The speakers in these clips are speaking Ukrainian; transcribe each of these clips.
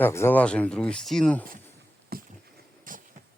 Так, залажуємо другу стіну.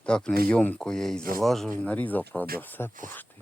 Так нейомко я її залажую. Нарізав, правда, все пошти.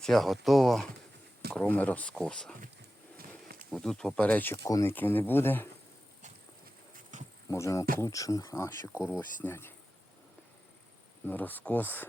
Ця готова, кроме розкоса. Бо тут поперечок коників не буде. Можемо клучим, а ще кору зняти. На розкос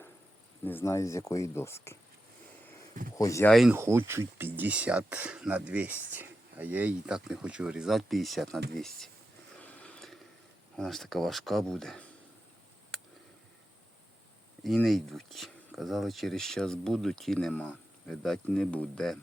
не знаю з якої доски. Хозяїн хочуть 50 на 200. А я її так не хочу вирізати 50 на 200. Вона ж така важка буде. І не йдуть. Казали, через час будуть і нема. Видать, не буде.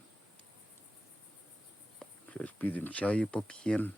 Щось підемо чаю поп'ємо.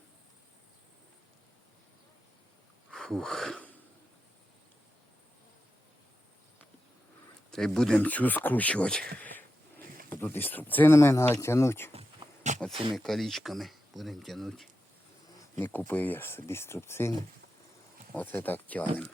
Фух. Та й будемо цю скручувати. Тут і струбцинами треба тягнути. Оцими калічками будемо тягнути. Не купив я собі струбцини. Оце так тягнемо.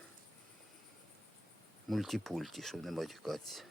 Мультипульті, щоб не матюкатися.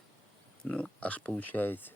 Ну, аж виходить.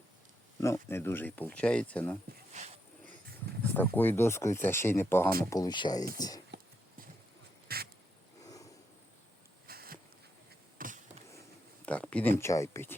Ну, не дуже і виходить, але з такою доскою це ще й непогано виходить. Так, підемо чай пити.